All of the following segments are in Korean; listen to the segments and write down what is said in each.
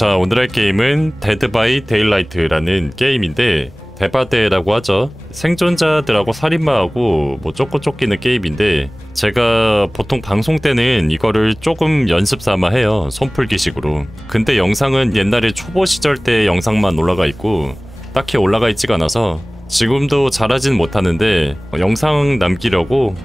자 오늘 할 게임은 Dead by Daylight라는 게임인데 데바데라고 하죠. 생존자들하고 살인마하고 뭐 쫓고 쫓기는 게임인데 제가 보통 방송 때는 이거를 조금 연습 삼아 해요 손풀기식으로. 근데 영상은 옛날에 초보 시절 때 영상만 올라가 있고 딱히 올라가 있지가 않아서 지금도 잘하진 못하는데 영상 남기려고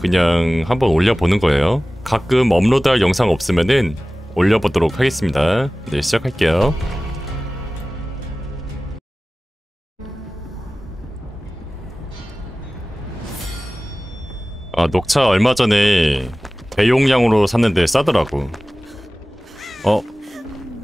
그냥 한번 올려보는 거예요. 가끔 업로드할 영상 없으면은 올려보도록 하겠습니다. 네 시작할게요. 아 녹차 얼마 전에 대용량으로 샀는데 싸더라고. 어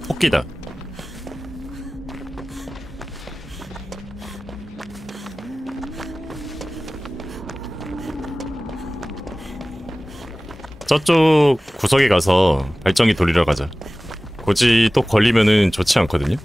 토끼다 저쪽 구석에 가서 발전기 돌리러 가자. 굳이 또 걸리면은 좋지 않거든요?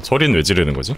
소리는 왜 지르는 거지?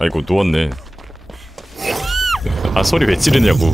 아이고 누웠네. 아 소리 왜 지르냐고.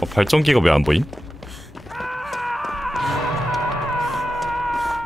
어 발전기가 왜 안 보임?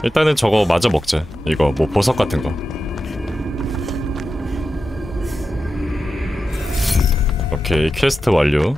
일단은 저거 마저 먹자. 이거 뭐 보석 같은 거 오케이 퀘스트 완료.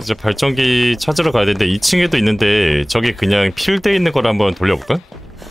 이제 발전기 찾으러 가야 되는데 2층에도 있는데 저기 그냥 필드에 있는 걸 한번 돌려볼까?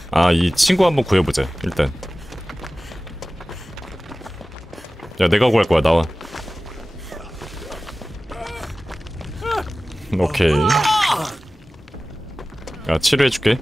아 이 친구 한번 구해보자 일단. 야 내가 구할 거야 나와. 오케이. 야 치료해줄게.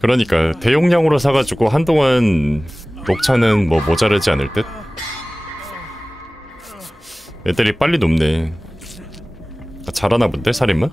그러니까 대용량으로 사가지고 한동안 녹차는 뭐 모자르지 않을 듯? 애들이 빨리 높네 아, 잘하나 본데 살인마?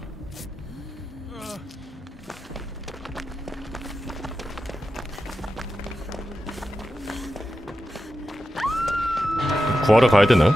구하러 가야 되나?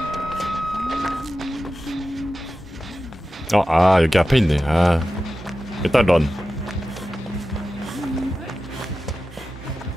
어, 아 여기 앞에 있네. 아 일단 런.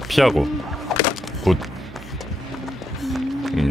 피하고.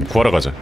구하러 가자.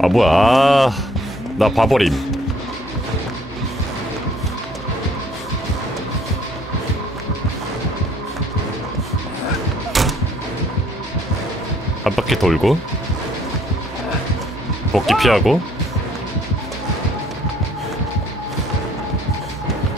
아 뭐야? 아, 나 봐버림. 한 바퀴 돌고 복귀 피하고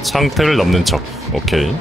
창틀을 넘는 척 오케이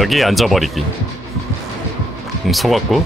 여기 앉아버리기. 음, 속았고.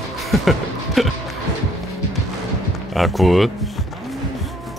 아굿.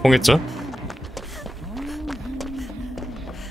통했죠?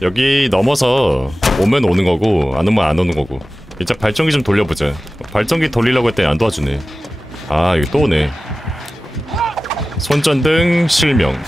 여기 넘어서 오면 오는 거고 안 오면 안 오는 거고. 이제 발전기 좀 돌려보자. 발전기 돌리려고 했더니 안 도와주네. 아 이거 또 오네. 손전등 실명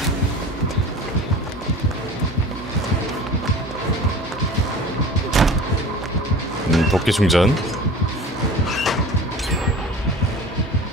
음 도끼 충전.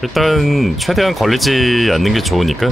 일단 최대한 걸리지 않는 게 좋으니까.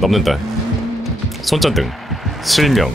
넘는다. 손전등. 실명.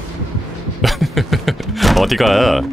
어디가?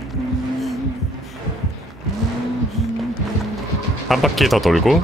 한 바퀴 더 돌고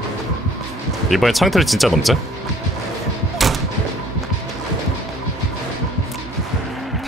이번엔 창틀을 진짜 넘자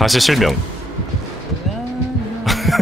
다시 실명.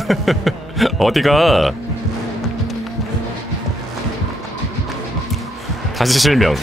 어디가? 다시 실명.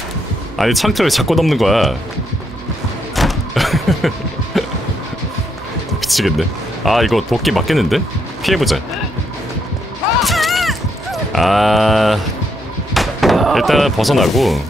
아니 창틀을 자꾸 넘는 거야? 미치겠네. 아 이거 도끼 맞겠는데? 피해보자. 아 일단 벗어나고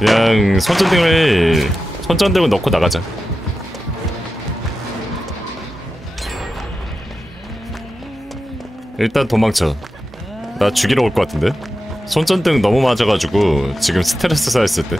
그냥 손전등을 손전등을 넣고 나가자 일단 도망쳐. 나 죽이러 올 것 같은데? 손전등 너무 맞아가지고 지금 스트레스 쌓였을 때.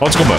아 잠깐만.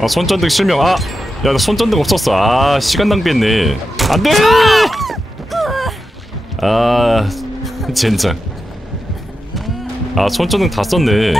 아 손전등 실명. 아 야 나 손전등 없었어. 아 시간 낭비했네. 안돼! 아 젠장 아 손전등 다 썼네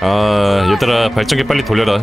아 얘들아 발전기 빨리 돌려라.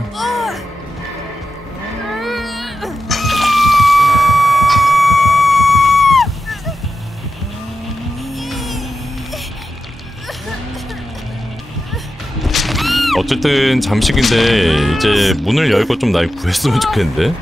어쨌든 잠식인데 이제 문을 열고 좀 날 구했으면 좋겠는데?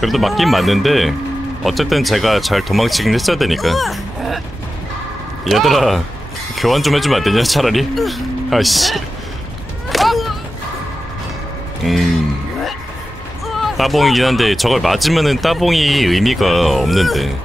그래도 맞긴 맞는데 어쨌든 제가 잘 도망치긴 했어야 되니까 얘들아 교환 좀 해주면 안 되냐 차라리? 아이씨. 음. 따봉이긴 한데 저걸 맞으면은 따봉이 의미가 없는데.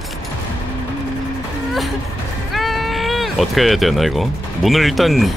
어떻게 해야 되나 이거? 문을 일단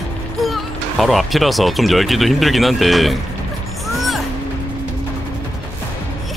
바로 앞이라서 좀 열기도 힘들긴 한데.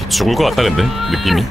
죽을 것 같다 근데? 느낌이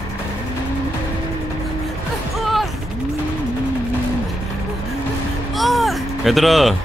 얘들아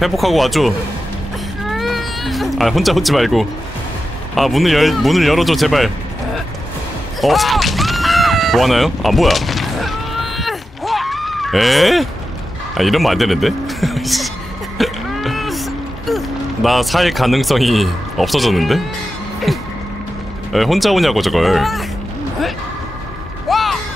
회복하고 와줘. 아 혼자 오지 말고. 아 문을 열 문을 열어줘 제발. 어? 뭐하나요? 아 뭐야? 에? 아 이러면 안 되는데? 나 살 가능성이 없어졌는데? 왜 혼자 오냐고 저걸.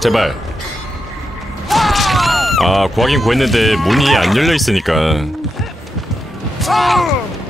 제발 아 구하긴 구했는데 문이 안 열려 있으니까.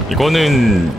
이거는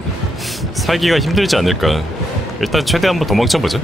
살기가 힘들지 않을까. 일단 최대 한번 도망쳐보자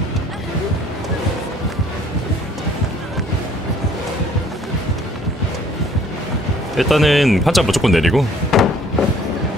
일단은 환자 무조건 내리고.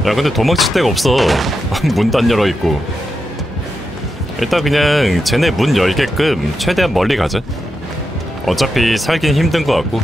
야 근데 도망칠 데가 없어. 문도 안 열어있고. 일단 그냥 쟤네 문 열게끔 최대한 멀리 가자. 어차피 살긴 힘든 것 같고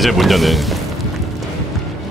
이제 문 여네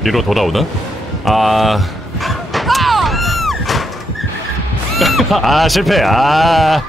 뒤로 돌아오나? 아... 아 실패. 아.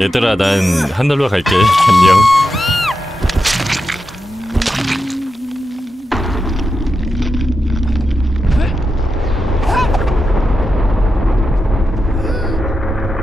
얘들아 난 하늘로 갈게. 안녕.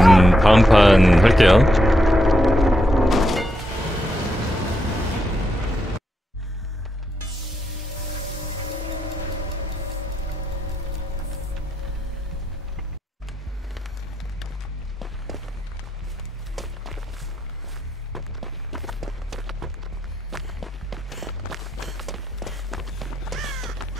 음 다음 판 할게요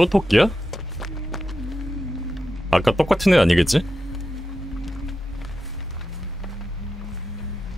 또 토끼야? 아까 똑같은 애 아니겠지?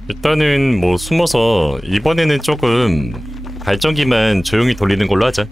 일단은 뭐 숨어서 이번에는 조금 발전기만 조용히 돌리는 걸로 하자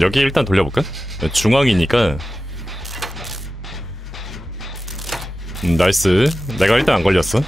여기 일단 돌려볼까? 중앙이니까 음, nice 내가 일단 안 걸렸어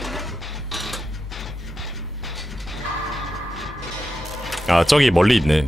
아 저기 멀리 있네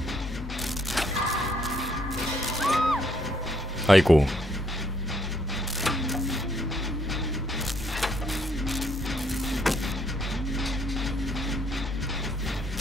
아이고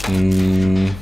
음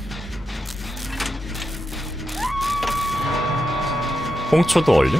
홍초도 얼려?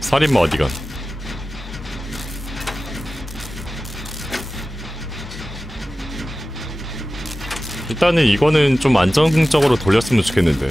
살인마 어디가? 일단은 이거는 좀 안정적으로 돌렸으면 좋겠는데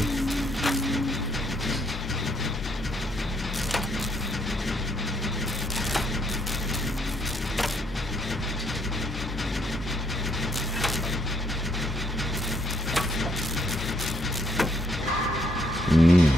음.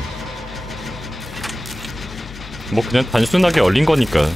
뭐 그냥 단순하게 얼린 거니까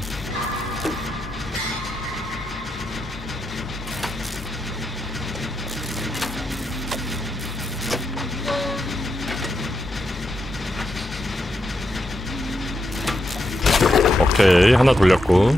하나 돌렸고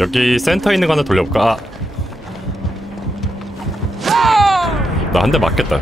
여기 센터 있는 거 하나 돌려볼까? 아! 나 한 대 맞겠다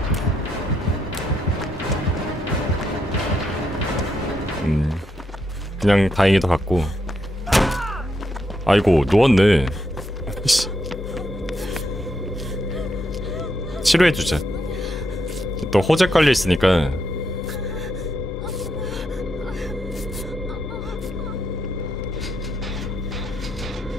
음 그냥 다행히도 갔고 아이고 누웠네 씨. 치료해주자 또 호재 깔려 있으니까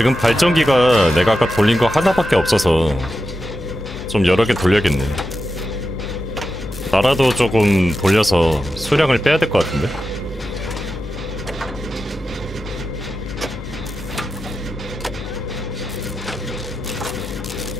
지금 발전기가 내가 아까 돌린 거 하나밖에 없어서 좀 여러 개 돌려야겠네 나라도 조금 돌려서 수량을 빼야 될 것 같은데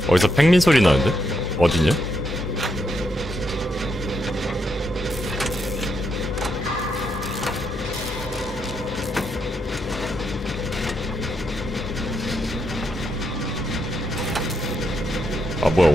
어디서 팽민 소리 나는데? 어디냐?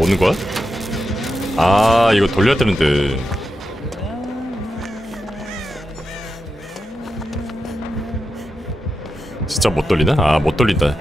오는 거야? 아 이거 돌려야 되는데 진짜 못 돌리나? 아 못 돌린다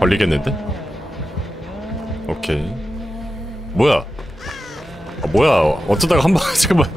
걸리겠는데? 오케이 뭐야 아 뭐야 어쩌다가 한방 잠깐만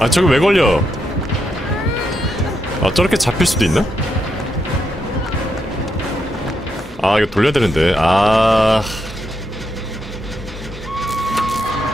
아 저거 왜 걸려 아 저렇게 잡힐 수도 있나? 아 이거 돌려야 되는데. 아.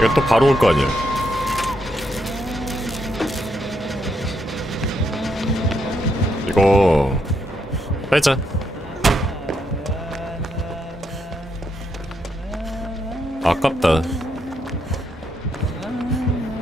이거 또 바로 올 거 아니야 이거. 빼자. 아깝다.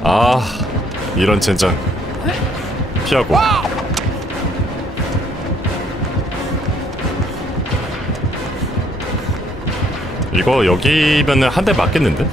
아 이런 젠장. 피하고 이거 여기면은 한 대 맞겠는데?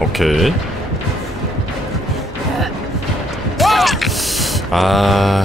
오케이. 아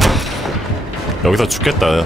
여기서 죽겠다.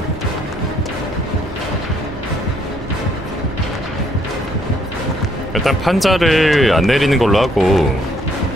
일단 판자를 안 내리는 걸로 하고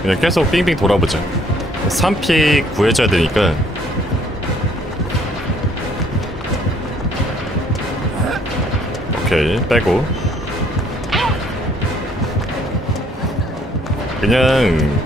그냥 계속 빙빙 돌아보자. 3픽 구해줘야 되니까 오케이 빼고. 그냥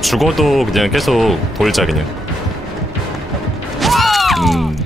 죽어도 그냥 계속 돌자 그냥. 음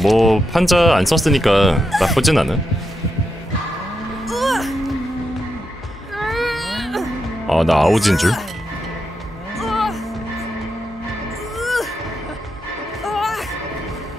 뭐 판자 안 썼으니까 나쁘진 않아. 아나 아우진 줄?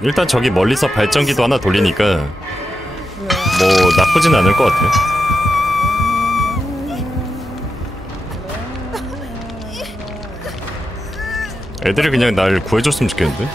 일단 저기 멀리서 발전기도 하나 돌리니까 뭐 나쁘진 않을 것 같아. 애들이 그냥 날 구해줬으면 좋겠는데?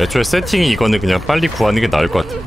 애초에 세팅이 이거는 그냥 빨리 구하는 게 나을 것 같아.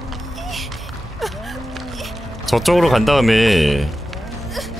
저쪽으로 간 다음에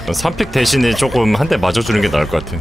3픽 대신에 조금 한 대 맞아주는 게 나을 것 같아.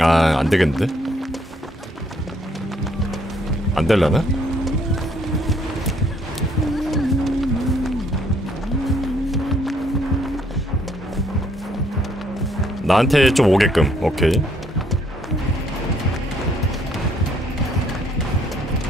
아, 안 되겠는데? 안 될라나? 나한테 좀 오게끔. 오케이.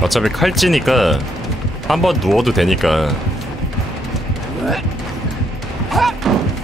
어차피 칼찌니까 한 번 누워도 되니까.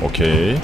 오케이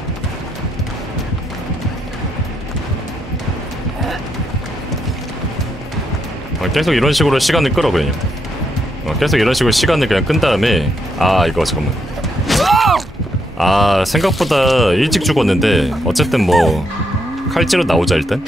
계속 이런 식으로 시간을 끌어 그냥. 어, 계속 이런 식으로 시간을 그냥 끈 다음에 아 이거 잠깐만. 아 생각보다 일찍 죽었는데 어쨌든 뭐 칼찌로 나오자 일단.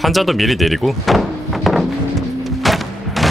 판자도 미리 내리고.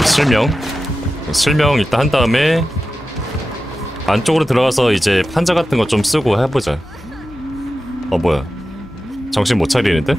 실명. 실명 일단 한 다음에 안쪽으로 들어가서 이제 판자 같은 거 좀 쓰고 해보자. 어 뭐야. 정신 못 차리는데?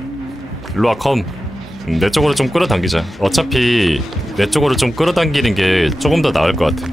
일로와 컴. 음, 내 쪽으로 좀 끌어당기자. 어차피 내 쪽으로 좀 끌어당기는 게 조금 더 나을 것 같아.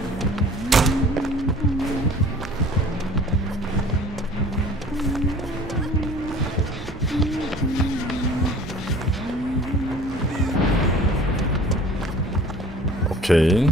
오케이.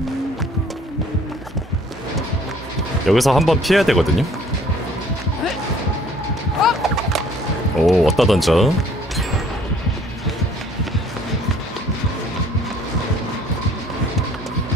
여기서 한번 피해야 되거든요. 오, 어디다 던져?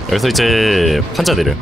여기서 이제 판자 내려.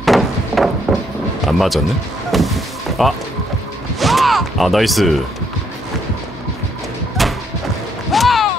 안 맞았네. 아, 아 나이스.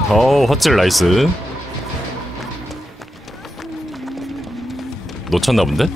어우 헛질 nice. 놓쳤나 본데?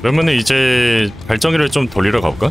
그러면은 이제 발전기를 좀 돌리러 가볼까?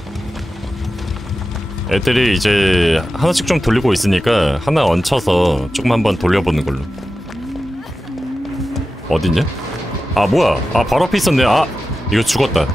애들이 이제 하나씩 좀 돌리고 있으니까 하나 얹혀서 조금 한번 돌려보는 걸로 어딨냐? 아 뭐야? 아 바로 앞에 있었네. 아 이거 죽었다.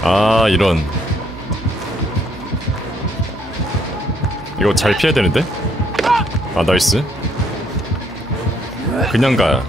아 이런. 이거 잘 피해야 되는데? 아 nice. 그냥 가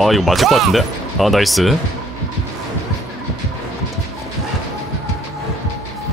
아 이거 맞을 것 같은데? 아 nice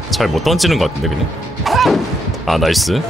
잘 못 던지는 것 같은데 그냥 아 nice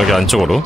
여기 안쪽으로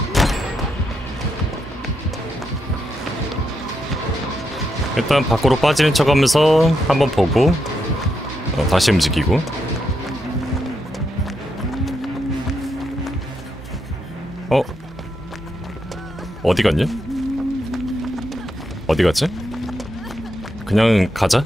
일단 밖으로 빠지는 척 하면서 한번 보고 어, 다시 움직이고 어? 어디 갔냐? 어디 갔지? 그냥 가자.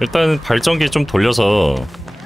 일단 발전기 좀 돌려서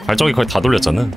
발전기 거의 다 돌렸잖아.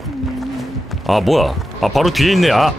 아 뭐야? 아 바로 뒤에 있네. 아,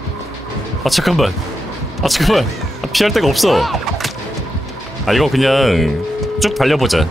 아 잠깐만. 아 잠깐만. 아, 피할 데가 없어. 아 이거 그냥 쭉 달려보자.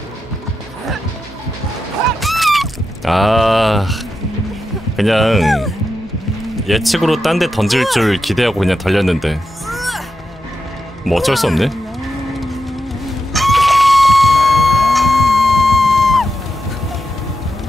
아 그냥 예측으로 딴 데 던질 줄 기대하고 그냥 달렸는데. 뭐 어쩔 수 없네.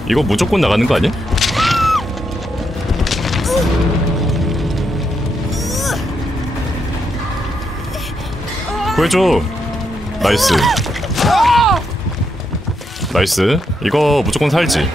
이거 무조건 나가는 거 아니야? 구해줘. nice. nice. 이거 무조건 살지.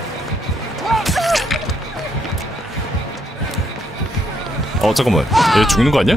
어 잠깐만. 얘 죽는 거 아니야?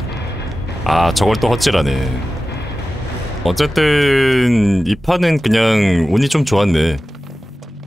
아 저걸 또 헛질하네. 어쨌든 이 판은 그냥 운이 좀 좋았네.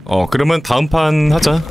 어 그러면 다음 판 하자.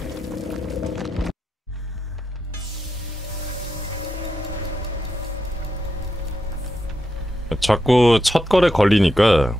자꾸 첫 걸에 걸리니까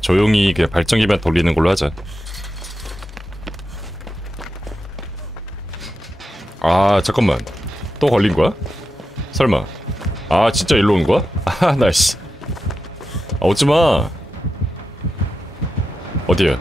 조용히 그냥 발전기만 돌리는 걸로 하자. 아 잠깐만. 또 걸린 거야? 설마 아 진짜 일로 온 거야? 아 nice. 아 오지마. 어디야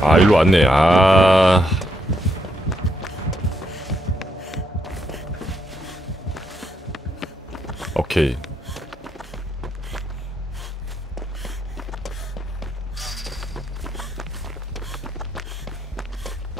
아 일로 왔네. 아. 오케이.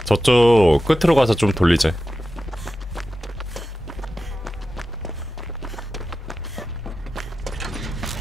저쪽 끝으로 가서 좀 돌리자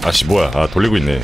아씨 뭐야. 아 돌리고 있네.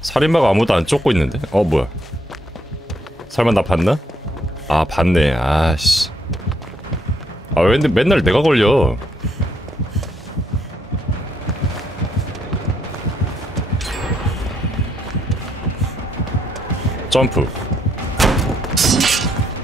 살인마가 아무도 안 쫓고 있는데? 어 뭐야. 설마 나 봤나? 아 봤네. 아씨. 아왜 근데 맨날 내가 걸려? 점프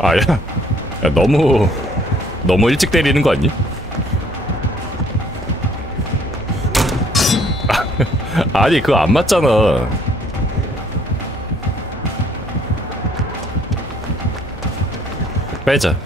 아 야 야, 너무 너무 일찍 때리는 거 아니? 아니 그거 안 맞잖아 빼자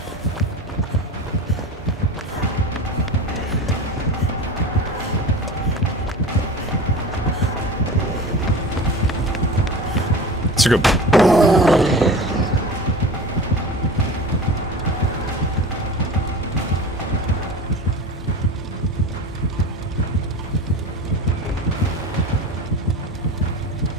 지금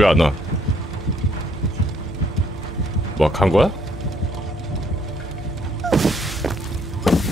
왜 안 와? 뭐간 거야?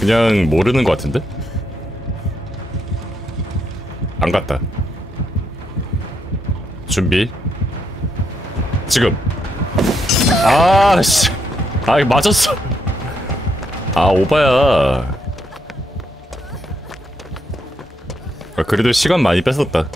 그냥 모르는 것 같은데? 안 갔다. 준비. 지금. 아, 씨. 아, 이거 맞았어. 아, 오바야. 아, 그래도 시간 많이 뺏었다.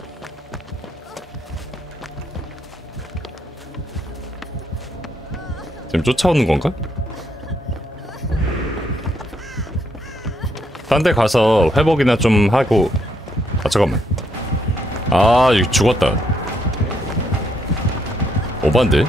지금 쫓아오는 건가? 딴 데 가서 회복이나 좀 하고 아 잠깐만. 아 죽었다. 오반데?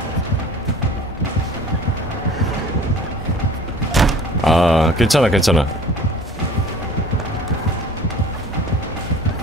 아 괜찮아 괜찮아.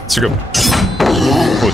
지금. good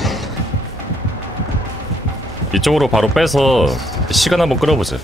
이쪽으로 바로 빼서 시간 한번 끌어보자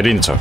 내리는 척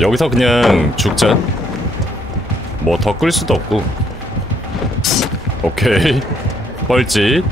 여기서 그냥 죽자. 뭐 더 끌 수도 없고. 오케이. 뻘짓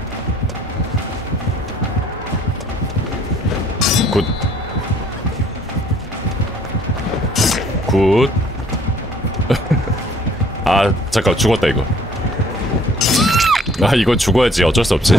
잠깐 죽었다 이거. 아 이건 죽어야지. 어쩔 수 없지.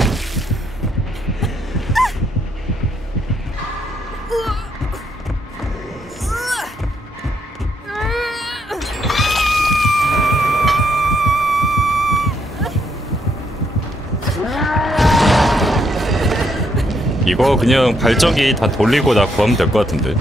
이거 그냥 발전기 다 돌리고 나 구하면 될 것 같은데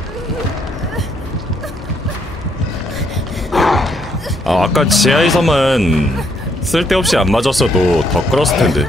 아 아까 지하에서만 쓸데없이 안 맞았어도 더 끌었을 텐데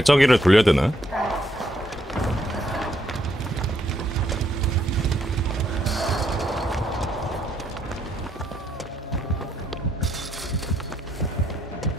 발전기를 돌려야 되나?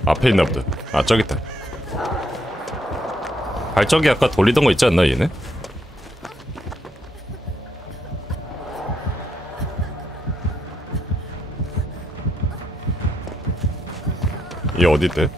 앞에 있나 보다. 아, 저기 있다. 발전기 아까 돌리던 거 있지 않나, 얘네? 얘 어디 있대?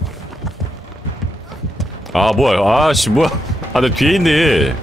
아 뭐야. 아씨 뭐야. 아내 뒤에 있네.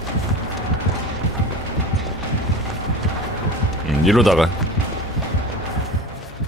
음 이러다가.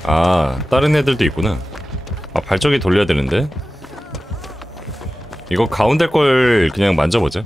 아 다른 애들도 있구나. 아 발전기 돌려야 되는데? 이거 가운데 걸 그냥 만져보자.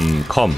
음컴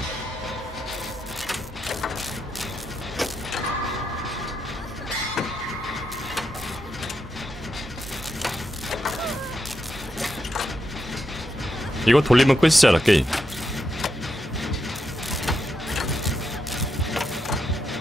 이거 돌리면 끝이잖아 게임.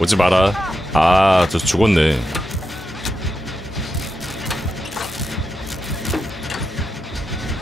오지 마라. 아 저 죽었네.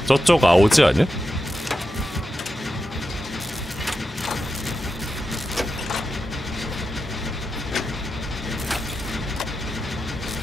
저쪽 아오지 아니야?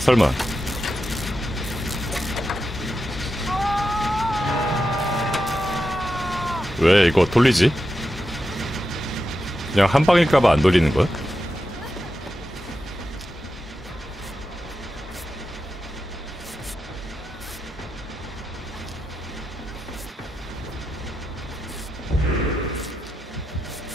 설마 왜 이거 돌리지? 그냥 한 방일까봐 안 돌리는 거야?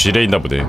지뢰 있나 보네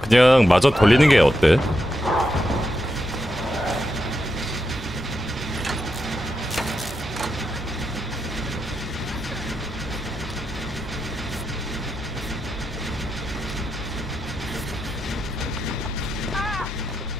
그냥 마저 돌리는 게 어때?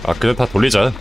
아 그냥 다 돌리자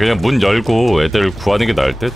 그냥 문 열고 애들 구하는 게 나을 듯?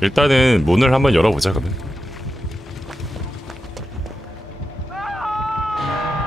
일단은 문을 한번 열어보자 그러면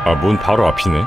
아 문 바로 앞이네?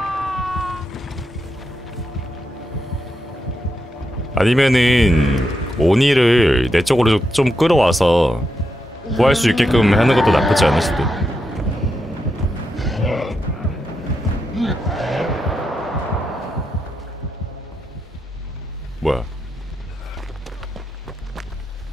아니면은 오니를 내 쪽으로 좀 끌어와서 구할 수 있게끔 하는 것도 나쁘지 않을 수도. 뭐야?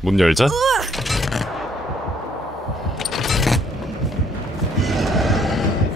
문 열자?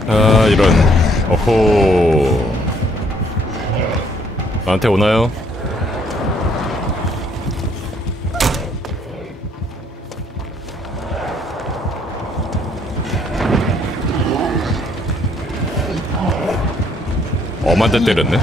아 이런 어호 나한테 오나요? 엄한 대 때렸네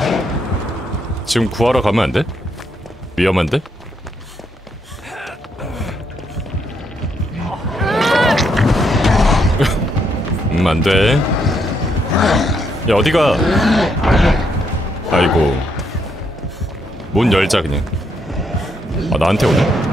지금 구하러 가면 안 돼? 위험한데? 음, 안 돼. 야, 어디가? 아이고. 문 열자, 그냥. 아, 나한테 오네?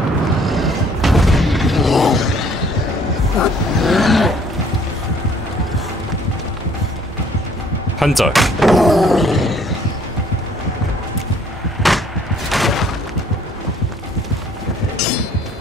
한 절.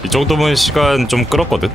이 정도면 시간 좀 끌었거든?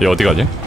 얘 어디 가냐?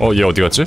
어, 얘 어디 갔지?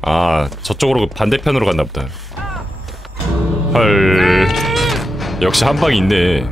아, 저쪽으로 반대편으로 갔나 보다. 헐. 역시 한 방이 있네.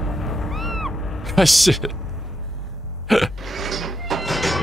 아씨.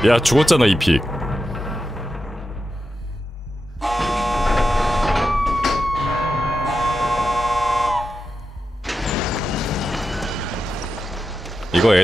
야, 죽었잖아, 이 픽.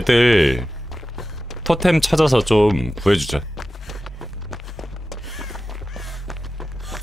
애들 토템 찾아서 좀 구해주자.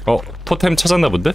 어, 토템 찾았나 본데?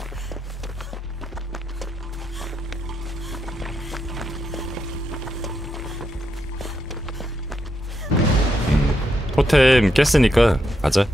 음, 토템 깼으니까 가자.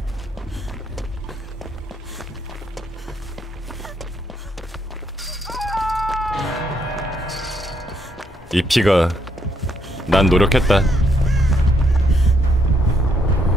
이 피가 난 노력했다.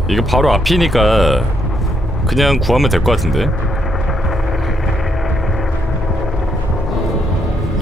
이거 바로 앞이니까 그냥 구하면 될 것 같은데.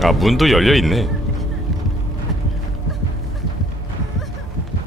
아 문도 열려 있네.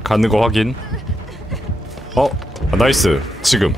가는 거 확인. 어, 아, nice. 지금.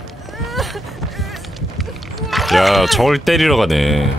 야, 저걸 때리러 가네.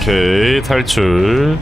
오케이 탈출.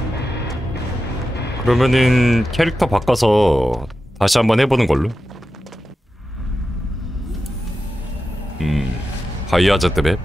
그러면은 캐릭터 바꿔서 다시 한번 해보는 걸로. 음 바이아자드 맵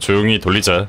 조용히 돌리자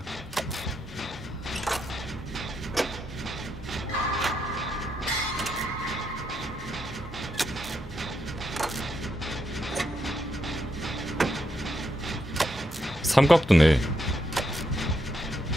삼각도네.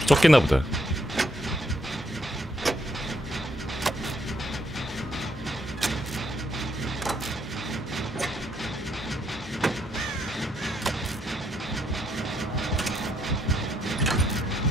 쫓기나 보다.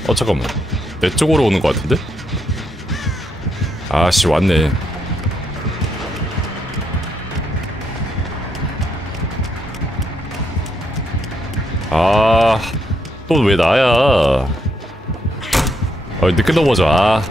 어 잠깐만. 내 쪽으로 오는 것 같은데? 아씨 왔네. 아, 또 왜 나야? 어, 늦게 넘어져. 아.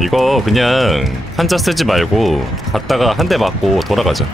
이거 그냥 한자 쓰지 말고 갔다가 한 대 맞고 돌아가자.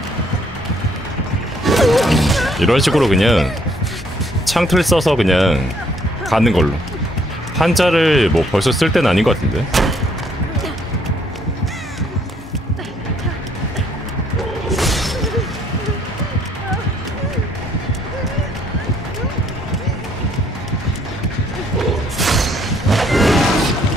이런 식으로 그냥 창틀 써서 그냥 가는 걸로. 한자를 뭐 벌써 쓸 때는 아닌 것 같은데.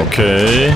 오케이.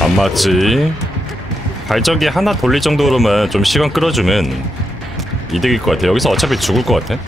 안 맞지. 발전기 하나 돌릴 정도로만 좀 시간 끌어주면 이득일 것 같아. 여기서 어차피 죽을 것 같아.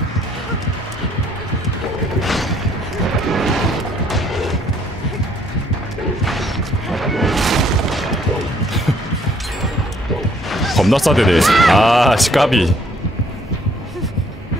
겁나 싸대네. 아, 시까비.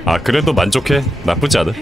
아, 그래도 만족해. 나쁘지 않아.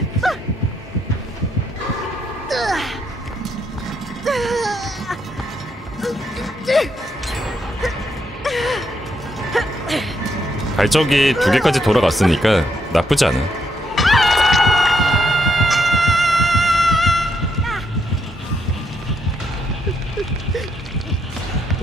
발적이 두 개까지 돌아갔으니까 나쁘지 않아.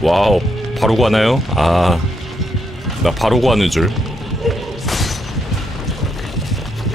와우, 바로 가나요? 아, 나 바로 가는 줄.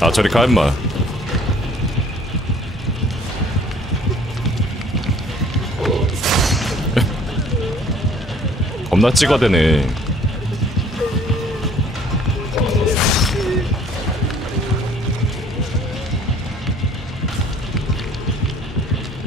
아, 저리 가, 임마. 겁나 찍어대네.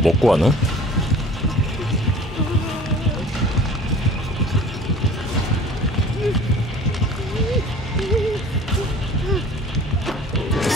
먹고 하나?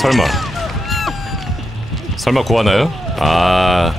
설마 설마 구하나요? 아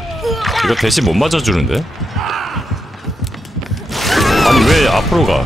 이거 대신 못 맞아주는데? 아니 왜 앞으로 가?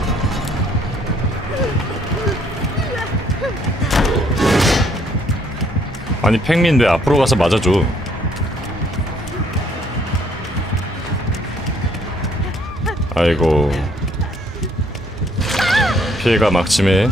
아니 팽민 왜 앞으로 가서 맞아줘? 아이고 피해가 막심해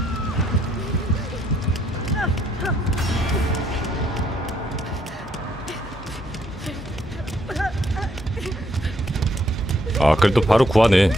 그래도 바로 구하네.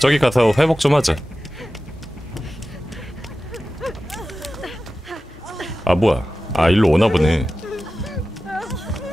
저기 가서 회복 좀 하자. 아 뭐야? 아 일로 오나 보네.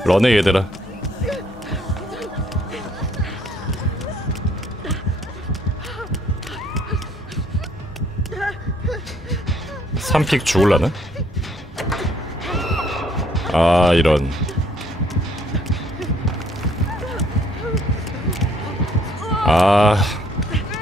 런해 얘들아. 삼픽 죽을라나? 아 이런 아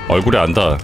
얼굴에 안다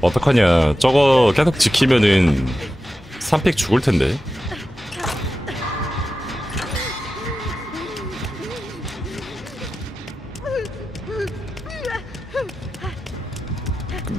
어떡하냐. 저거 계속 지키면은 3픽 죽을 텐데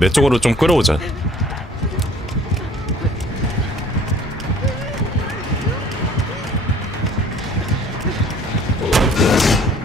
내 쪽으로 좀 끌어오자.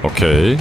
오케이.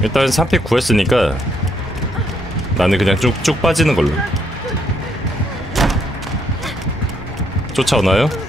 일단 3픽 구했으니까 나는 그냥 쭉쭉 빠지는 걸로. 쫓아오나요?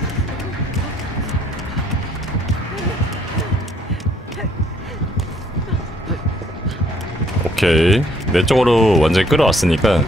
오케이 내 쪽으로 완전히 끌어왔으니까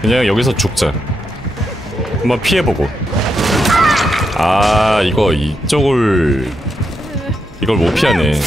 그냥 여기서 죽자 한번 피해보고 아 이거 이쪽을 이걸 못 피하네.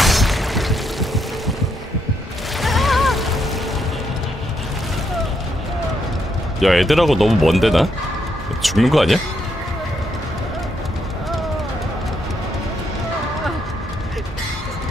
야, 애들하고 너무 먼데 나? 죽는 거 아니야?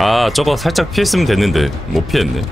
아 저거 살짝 피했으면 됐는데. 못 피했네.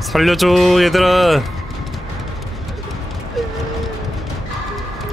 살려줘 얘들아.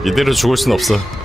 이대로 죽을 순 없어.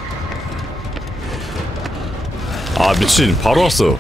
미친 바로 왔어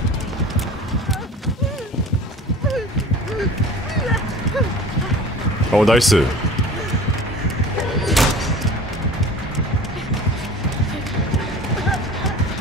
어 나이스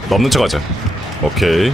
넘는 척 하자 오케이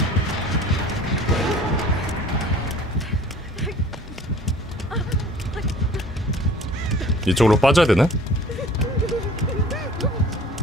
이쪽으로 빠져야 되나?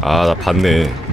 아, 나 봤네.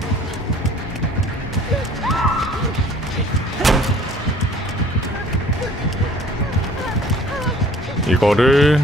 이거를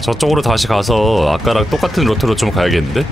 저쪽으로 다시 가서 아까랑 똑같은 루트로 좀 가야겠는데?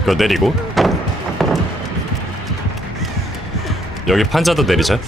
이거 내리고. 여기 판자도 내리자.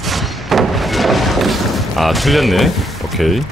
아 틀렸네. 오케이.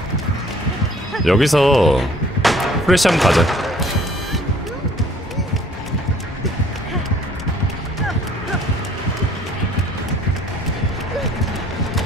여기서 프레시 한번 가자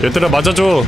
얘들아 맞아줘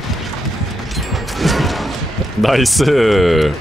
나이스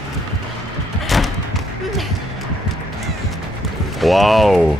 와우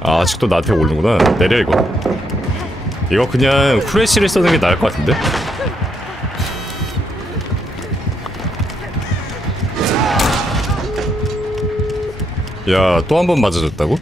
아, 아직도 나한테 오는구나. 내려 이거. 이거 그냥 후레쉬를 쓰는 게 나을 것 같은데? 야, 또 한 번 맞아줬다고?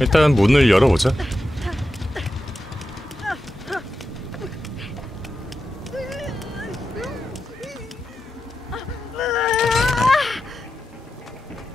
일단 문을 열어보자.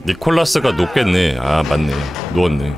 니콜라스가 높겠네. 아 맞네. 누웠네.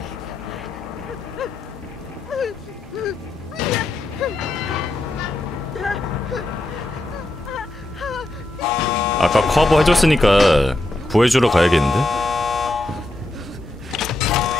커버 해줬으니까 구해주러 가야겠는데?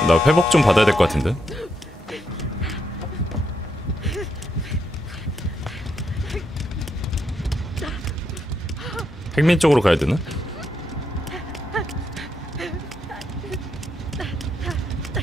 나 회복 좀 받아야 될 것 같은데? 핵민 쪽으로 가야 되나?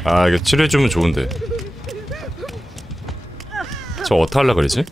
아 이거 치료해주면 좋은데 저 어떡하려 그러지?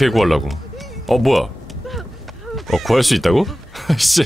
어떻게 구하려고 어 뭐야 어 구할 수 있다고? 씨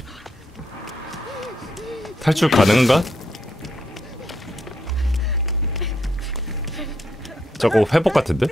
탈출 가능한가? 저거 회복 같은데?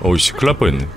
어우씨 큰일 날 뻔했네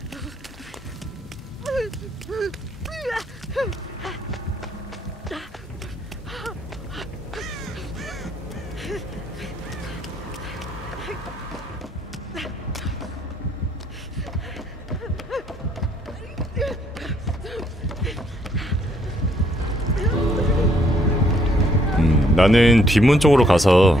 뒷문 쪽으로 가서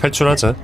탈출하자.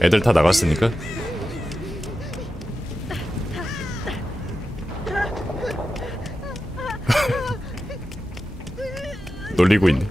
애들 다 나갔으니까. 놀리고 있네.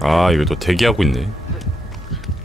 아 이거 또 대기하고 있네.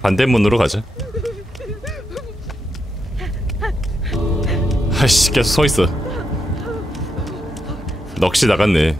반대문으로 가자. 아이씨 계속 서있어 넋이 나갔네.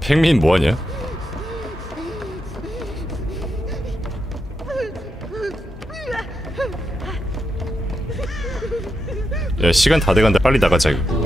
팽민 뭐하냐? 야 시간 다 돼간다. 빨리 나가자 이거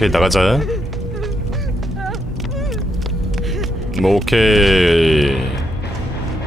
오케이 나가자. 뭐 오케이.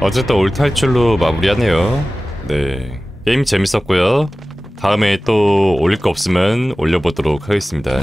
어쨌든 올 탈출로 마무리하네요. 네. 게임 재밌었고요. 다음에 또 올릴 거 없으면 올려보도록 하겠습니다